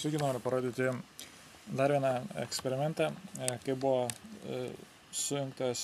Sveiki, noriu parodyti dar vieną eksperimentą, e, kai buvo e, sujungtas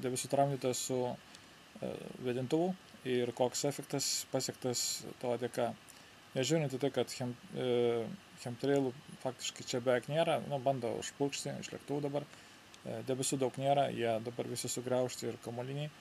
debesų tramdytas su e, vėdintuvu ir koks efektas pasiektas to dėka. Nežiūrint į tai, kad chem, chemtrailų faktiškai čia beveik nėra, nu, bando užpulkšti iš lėktuvų dabar, debesų daug nėra, jie dabar visi sugriaužti ir kamoliniai,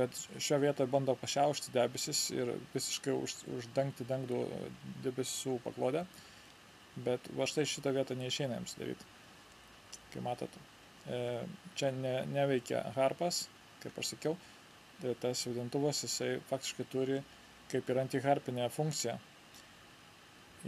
bet šio vietoje bando pašiaušti debesis ir visiškai už, uždangti dangdų debesų paklodę bet va štai šitą vietą neišeina jiems daryti. Kaip matot, e, čia ne, neveikia harpas, kaip aš sakiau, tai tas judintuvas jisai faktiškai turi kaip ir antiharpinę funkciją.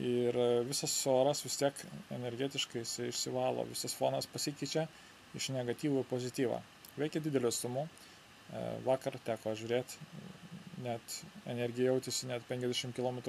Ir visas oras vis tiek energetiškai jisai išsivalo, visas fonas pasikeičia iš negatyvų į pozityvą. Veikia dideliu atstumu. E, vakar teko žiūrėti, net energija jautėsi net 50 km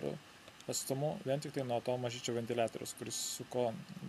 atstumu vien tik tai nuo to mažyčio ventiliatoriaus, kuris suko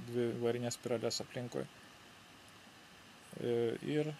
dvi varinės spiralės aplinkui. E, ir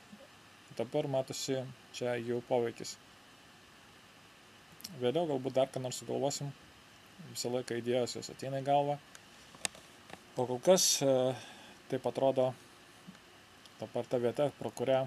dabar matosi čia jų poveikis. Vėliau galbūt dar ką nors sugalvosim, visą laiką idėjos jos ateina į galvą. O kol kas e, taip atrodo dabar ta vieta, pro kurią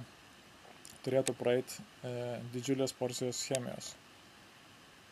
turėtų praeiti e, didžiulės porcijos chemijos.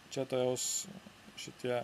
Čia tojos šitie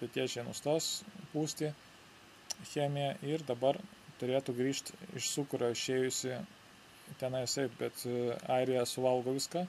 pietiečiai nustos pūsti chemiją ir dabar turėtų grįžti iš sukurio išėjusi tenai jisai, bet e, Airija suvalgo viską,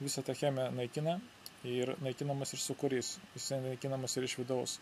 visą tą chemiją naikina ir naikinamas ir sukurys, jisai naikinamas ir iš vidaus.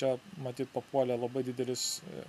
Čia matyt papuolė labai didelis e,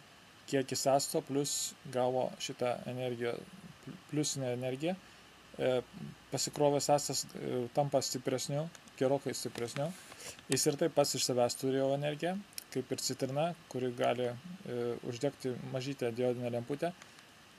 kiekis asto, plus gavo šitą energiją, pliusinę energiją. E, pasikrovęs astas tampa stipresniu, gerokai stipresniu Jis ir taip pats iš savęs turi jau energiją, kaip ir citrina, kuri gali e, uždegti mažytę diodinę lemputę.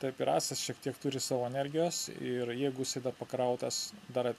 Taip ir asas šiek tiek turi savo energijos ir jeigu jisai dar pakrautas dar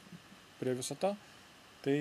prie viso to, tai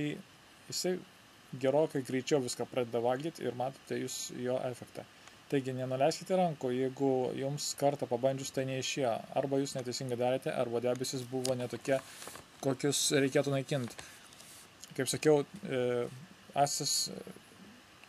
jisai gerokai greičiau viską pradeda valgyti ir matote jūs jo efektą. Taigi nenuleiskite rankų, jeigu jums kartą pabandžius tai neišėjo, arba jūs neteisingai darėte, arba debesis buvo netokie, kokius reikėtų naikinti kaip sakiau, e, asis e,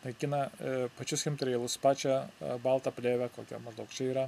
naikina e, pačius chemtrailus, pačią baltą plėvę, kokia maždaug čia yra.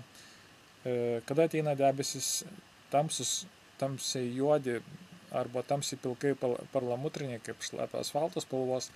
Kada ateina debesis tamsus, tamsiai juodi arba tamsiai pilkai parlamutriniai, kaip šlapia asfalto spalvos,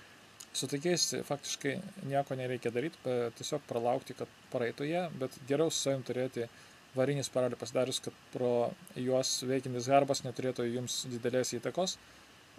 su tokiais faktiškai nieko nereikia daryti, tiesiog pralaukti, kad praeitų jie, bet geriau su savim turėti varinį spiralį pasidarius, kad pro juos veikintis harbas neturėtų jums didelės įtakos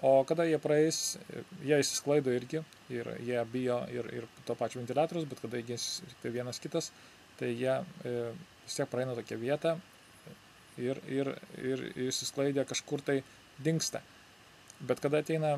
o kada jie praeis jie išsisklaido irgi ir jie bijo ir ir to pačio ventiliatoriaus bet kada įgis tiktai vienas kitas tai jie e, vis tiek praeina tokią vietą ir, ir, ir išsisklaidę kažkur tai dinksta. Bet kada ateina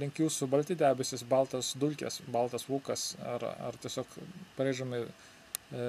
link jūsų balti debesis, baltas dulkės, baltas vūkas ar, ar tiesiog pareižami e,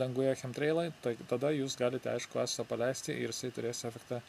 danguje chemtrailai, tai tada jūs galite aišku esą paleisti ir jisai turės efektą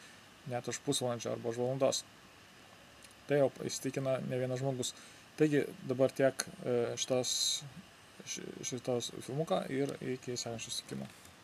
net už pusvalandžio arba už valandos. Tai jau įsitikina ne vienas žmogus. Taigi dabar tiek e, šitos, šitos filmuką ir iki sekančio susitikimo.